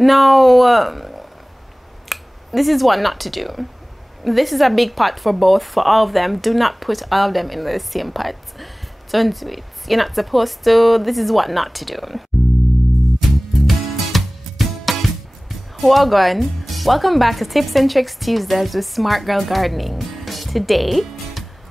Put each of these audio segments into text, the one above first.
Now, um, this is what not to do. This is a big pot for both, for all of them. Do not put all of them in the same pot. Don't do it. You're not supposed to. This is what not to do. Welcome. Welcome back to Tips and Tricks Tuesdays with Smart Girl Gardening. Today,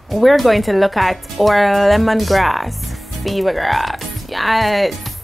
we're going to look at our lemongrass, fever grass. Yes.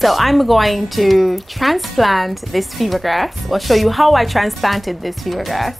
So I'm going to transplant this fever grass. I'll show you how I transplanted this fever grass.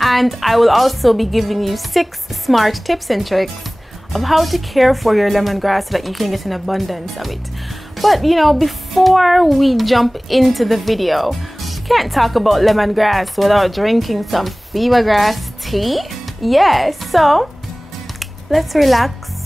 And I will also be giving you six smart tips and tricks of how to care for your lemongrass so that you can get an abundance of it. But you know, before we jump into the video, can't talk about lemongrass without drinking some fever grass tea. Yes, so let's relax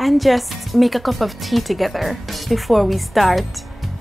and just make a cup of tea together before we start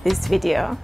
this video.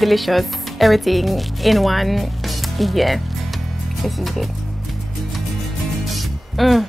Delicious everything in one yeah this is good. Mm.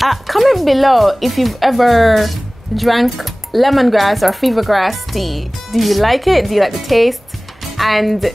uh, comment below if you've ever drank lemongrass or fevergrass tea. Do you like it? Do you like the taste? And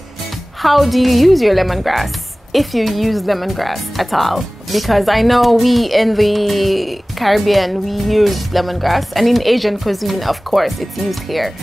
how do you use your lemongrass if you use lemongrass at all? Because I know we in the Caribbean we use lemongrass and in Asian cuisine of course it's used here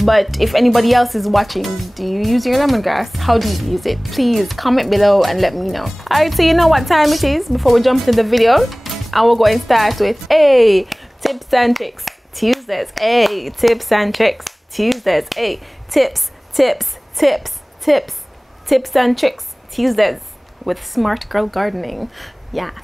but if anybody else is watching, do you use your lemongrass? How do you use it? Please comment below and let me know. Alright, so you know what time it is before we jump to the video. And we're going to start with A, tips and tricks. Tuesdays, A, tips and tricks. Tuesdays, A, tips, tips, tips, tips, tips and tricks. Tuesdays with Smart Girl Gardening. Yes.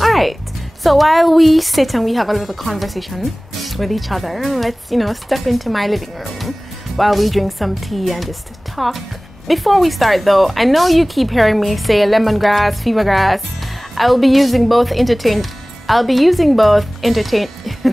Alright, so while we sit and we have a little conversation with each other, let's, you know, step into my living room while we drink some tea and just talk. Before we start though, I know you keep hearing me say lemongrass, fever grass. I will be using both interchange I'll be using both interchange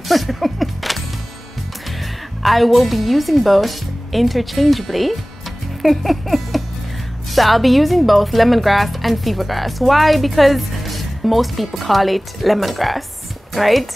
I will be using both interchangeably. so I'll be using both lemongrass and fever grass. Why? Because most people call it lemongrass, right?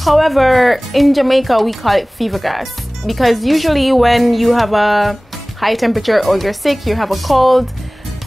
However, in Jamaica, we call it fever grass because usually when you have a high temperature or you're sick, you have a cold,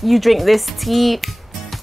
you drink this tea,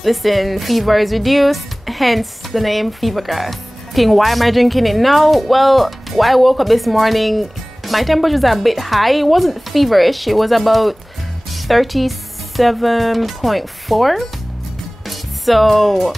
listen, fever is reduced, hence the name fever grass. Thinking, why am I drinking it now? Well, when I woke up this morning, my temperature was a bit high. It wasn't feverish, it was about 37.4. So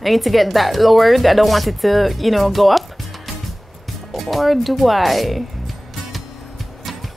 I need to get that lowered. I don't want it to, you know, go up. Or do I?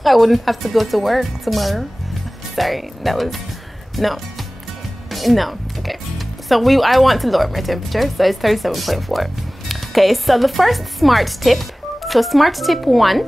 I wouldn't have to go to work tomorrow. Sorry, that was, no, no, okay. So we, I want to lower my temperature, so it's 37.4. Okay, so the first smart tip, so smart tip one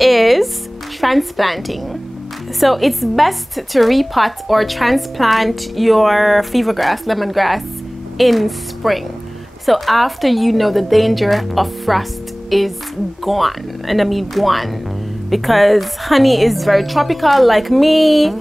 is transplanting. So it's best to repot or transplant your fever grass, lemongrass in spring. So after you know the danger of frost is gone, and I mean gone, because honey is very tropical like me.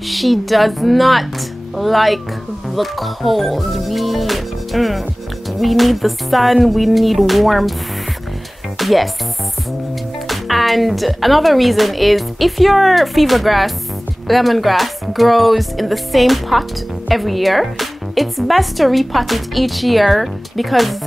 She does not like the cold. We mm, we need the sun. We need warmth. Yes. And another reason is if your fever grass, lemongrass grows in the same pot every year, it's best to repot it each year because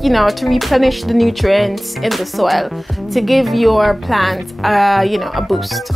you know to replenish the nutrients in the soil to give your plant uh, you know a boost.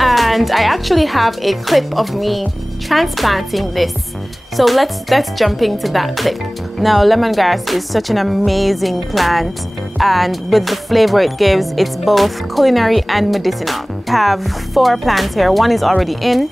And I actually have a clip of me transplanting this. So let's let's jump into that clip. Now lemongrass is such an amazing plant and with the flavor it gives it's both culinary and medicinal. I have four plants here. One is already in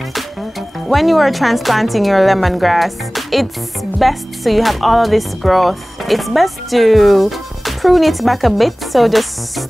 when you are transplanting your lemongrass, it's best so you have all of this growth. It's best to prune it back a bit. So just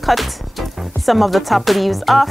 cut some of the top leaves off.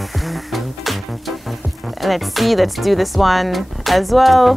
Let's see, let's do this one as well.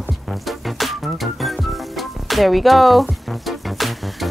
There we go.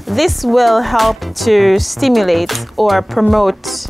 This will help to stimulate or promote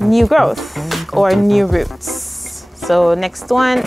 new growth or new roots. So next one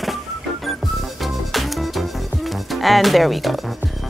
and there we go.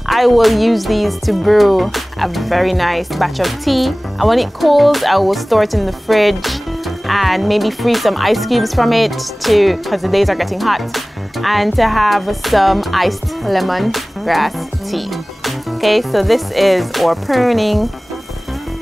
I will use these to brew a very nice batch of tea and when it cools I will store it in the fridge and maybe freeze some ice cubes from it to because the days are getting hot and to have some iced lemon grass tea. Okay, so this is our pruning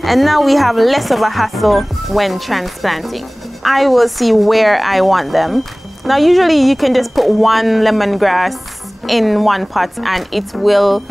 and now we have less of a hassle when transplanting. I will see where I want them. Now usually you can just put one lemongrass in one pot and it will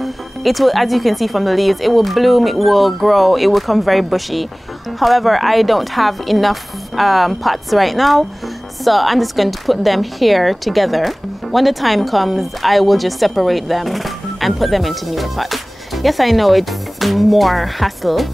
it will as you can see from the leaves it will bloom it will grow it will come very bushy. However I don't have enough um, pots right now so I'm just going to put them here together. When the time comes I will just separate them and put them into newer pots. Yes I know it's more hassle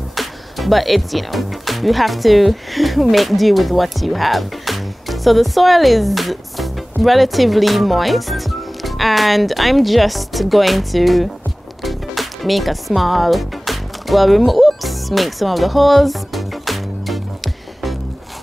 but it's you know you have to make do with what you have. So the soil is relatively moist and I'm just going to make a small well remove oops make some of the holes.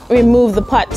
Remove the pot.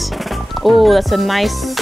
Oh that's a nice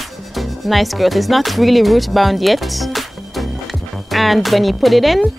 nice growth. It's not really root bound yet. And when you put it in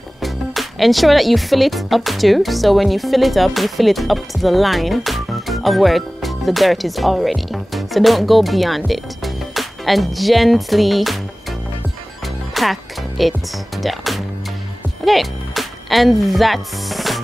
ensure that you fill it up too. So when you fill it up you fill it up to the line of where the dirt is already. So don't go beyond it. And gently pack it down. Okay, and that's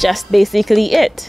just basically it.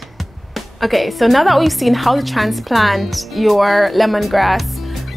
Okay, so now that we've seen how to transplant your lemongrass,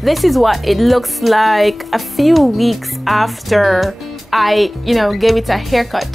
this is what it looks like a few weeks after I, you know, gave it a haircut.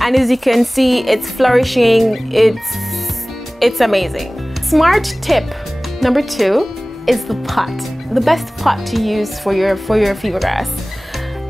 And as you can see, it's flourishing, it's, it's amazing. Smart tip number two is the pot. The best pot to use for your, for your fever grass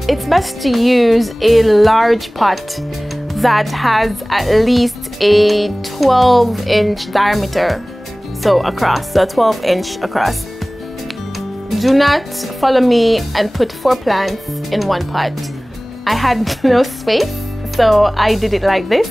it's best to use a large pot that has at least a 12 inch diameter so across so 12 inch across. Do not follow me and put four plants in one pot. I had no space so I did it like this.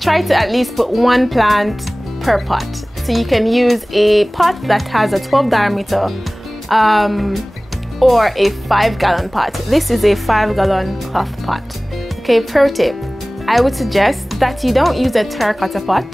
Try to at least put one plant per pot. So you can use a pot that has a 12 diameter um, or a five gallon pot. This is a five gallon cloth pot. Okay, pro tip, I would suggest that you don't use a terracotta pot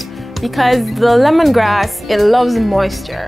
because the lemongrass, it loves moisture.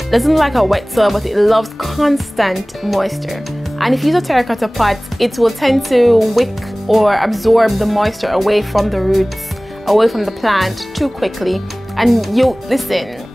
It doesn't like a wet soil, but it loves constant moisture. And if you use a terracotta pot, it will tend to wick or absorb the moisture away from the roots, away from the plant too quickly. And you, listen,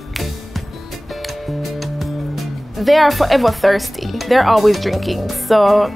they are forever thirsty. They're always drinking. So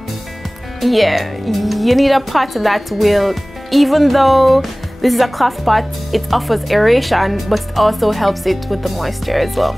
yeah, you need a pot that will, even though this is a cloth pot, it offers aeration, but it also helps it with the moisture as well.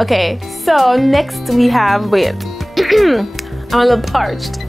Okay, so next we have, wait, I'm a little parched.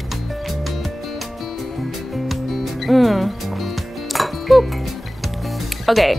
Mm. Okay,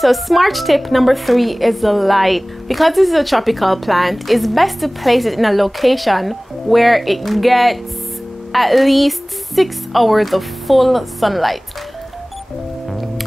So smart tip number three is the light. Because this is a tropical plant, it's best to place it in a location where it gets at least six hours of full sunlight.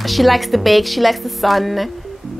She likes to bake, she likes the sun.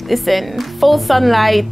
Listen, full sunlight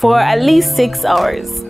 for at least six hours.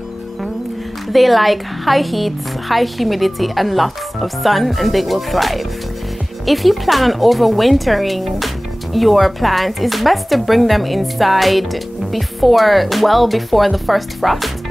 They like high heat, high humidity, and lots of sun, and they will thrive. If you plan on overwintering your plants, it's best to bring them inside before, well before the first frost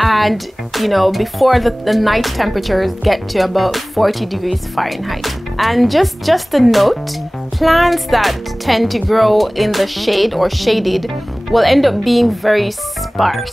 and you know before the, the night temperatures get to about 40 degrees Fahrenheit. And just just a note, plants that tend to grow in the shade or shaded will end up being very sparse,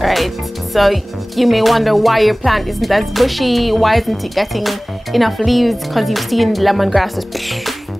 right? So you may wonder why your plant isn't as bushy, why isn't it getting enough leaves because you've seen lemongrasses,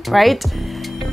right?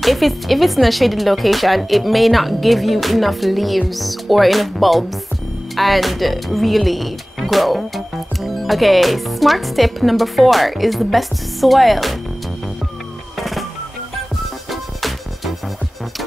If it's if it's in a shaded location, it may not give you enough leaves or enough bulbs and really grow. Okay, smart tip number four is the best soil.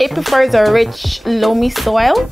It prefers a rich, loamy soil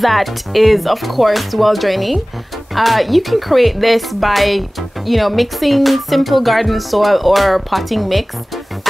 that is, of course, well draining. Uh, you can create this by, you know, mixing simple garden soil or potting mix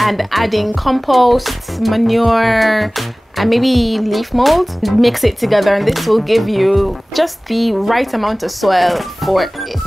and adding compost, manure, and maybe leaf mold. Mix it together and this will give you just the right amount of soil for it.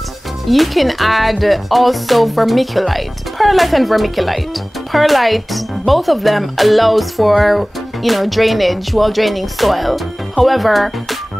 You can add also vermiculite, perlite and vermiculite. Perlite, both of them allows for, you know, drainage while draining soil. However,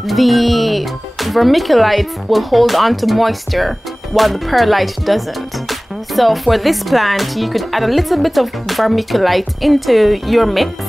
the vermiculite will hold on to moisture while the perlite doesn't. So for this plant, you could add a little bit of vermiculite into your mix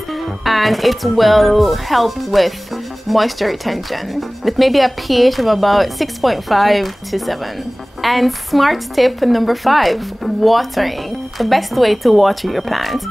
and it will help with moisture retention with maybe a pH of about 6.5 to 7. And smart tip number five, watering. The best way to water your plant.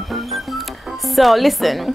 So listen,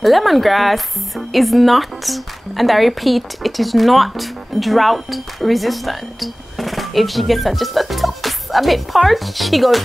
lemongrass is not, and I repeat, it is not drought resistant. If she gets just a tops a bit parched, she goes,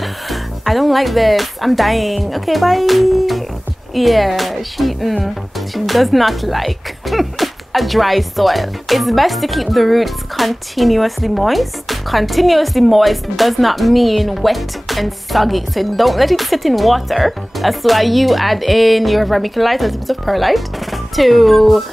I don't like this. I'm dying. Okay, bye. Yeah, she mm, she does not like a dry soil. It's best to keep the roots continuously moist. Continuously moist does not mean wet and soggy. So don't let it sit in water. That's why you add in your vermiculite, a little bit of perlite to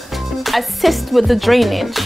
assist with the drainage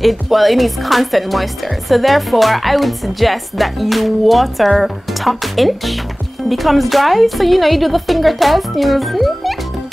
it well it needs constant moisture. So therefore i would suggest that you water top inch becomes dry. So you know you do the finger test you know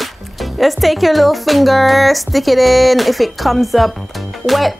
just take your little finger stick it in. If it comes up wet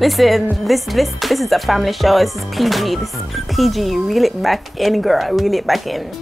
listen this this this is a family show. This is pg this is pg reel it back in girl. Reel it back in.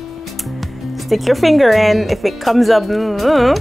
Stick your finger in. If it comes up mm -hmm,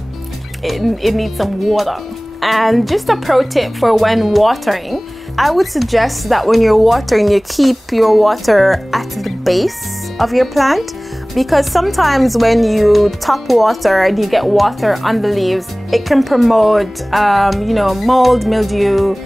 it, it needs some water and just a pro tip for when watering, I would suggest that when you're watering, you keep your water at the base of your plant because sometimes when you top water and you get water on the leaves, it can promote, um, you know, mold, mildew,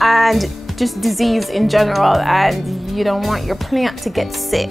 and just disease in general, and you don't want your plant to get sick,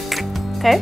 okay?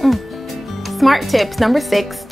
Mm. Smart tips number six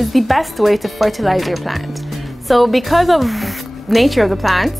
is the best way to fertilize your plant. So because of nature of the plant,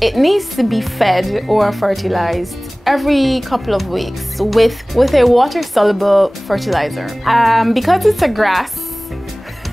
it needs to be fed or fertilized every couple of weeks with, with a water-soluble fertilizer. Um, because it's a grass,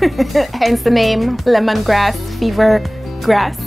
hence the name lemongrass, fever grass,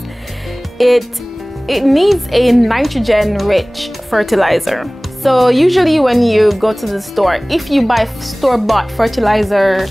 it, it needs a nitrogen-rich fertilizer. So usually when you go to the store, if you buy store-bought fertilizer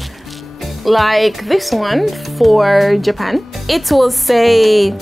like this one for Japan, it will say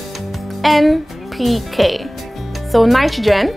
NPK. So nitrogen,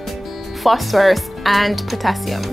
phosphorus, and potassium.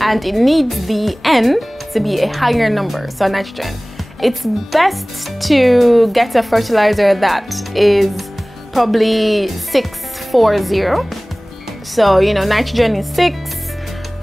And it needs the N to be a higher number, so nitrogen. It's best to get a fertilizer that is probably 640. So, you know, nitrogen is 6,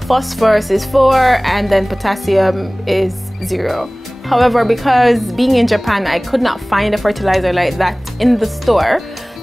phosphorus is 4, and then potassium is 0. However, because being in Japan, I could not find a fertilizer like that in the store.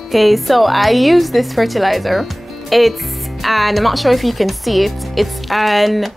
Okay, so I use this fertilizer. It's and I'm not sure if you can see it. It's an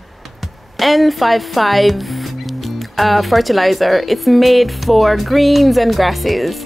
N55 uh, fertilizer. It's made for greens and grasses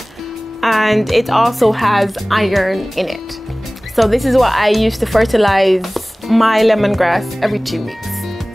and it also has iron in it. So this is what I use to fertilize my lemongrass every two weeks.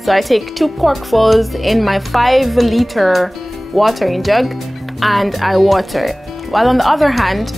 So I take two corkfuls in my five liter watering jug and I water it. While on the other hand,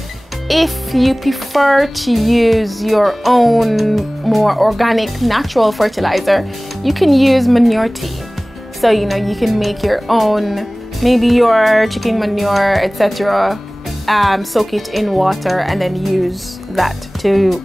if you prefer to use your own more organic natural fertilizer, you can use manure tea. So, you know, you can make your own, maybe your chicken manure, etc. Um, soak it in water and then use that to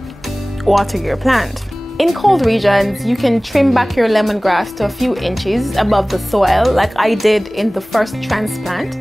water your plant. In cold regions, you can trim back your lemongrass to a few inches above the soil like I did in the first transplant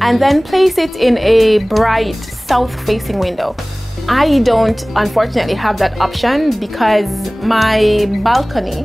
and then place it in a bright south-facing window. I don't unfortunately have that option because my balcony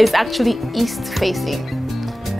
is actually east-facing.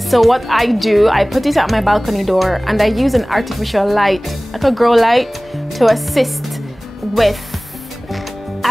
So what I do, I put it at my balcony door and I use an artificial light, like a grow light, to assist with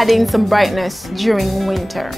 adding some brightness during winter.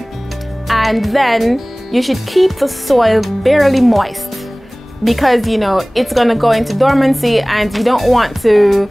And then you should keep the soil barely moist because you know it's gonna go into dormancy and you don't want to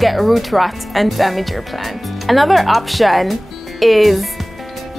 get root rot and damage your plant. Another option is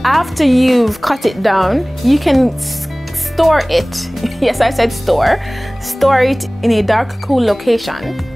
after you've cut it down, you can store it. yes, I said store. Store it in a dark, cool location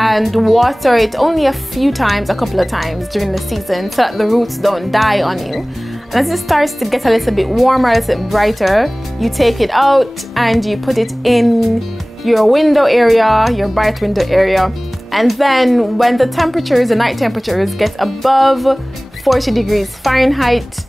and water it only a few times, a couple of times during the season so that the roots don't die on you. And as it starts to get a little bit warmer, a little bit brighter, you take it out and you put it in your window area, your bright window area. And then when the temperatures, the night temperatures get above 40 degrees Fahrenheit,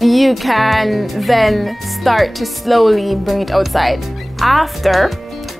you can then start to slowly bring it outside after,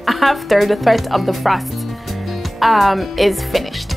after the threat of the frost um, is finished.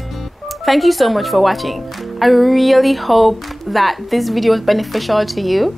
Thank you so much for watching. I really hope that this video was beneficial to you.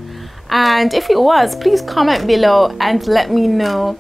And if it was, please comment below and let me know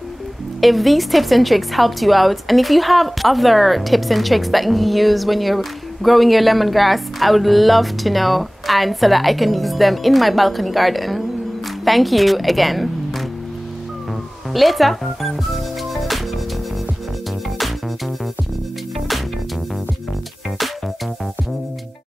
if these tips and tricks helped you out. And if you have other tips and tricks that you use when you're growing your lemongrass, I would love to know and so that I can use them in my balcony garden. Thank you again. Later.